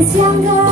is younger.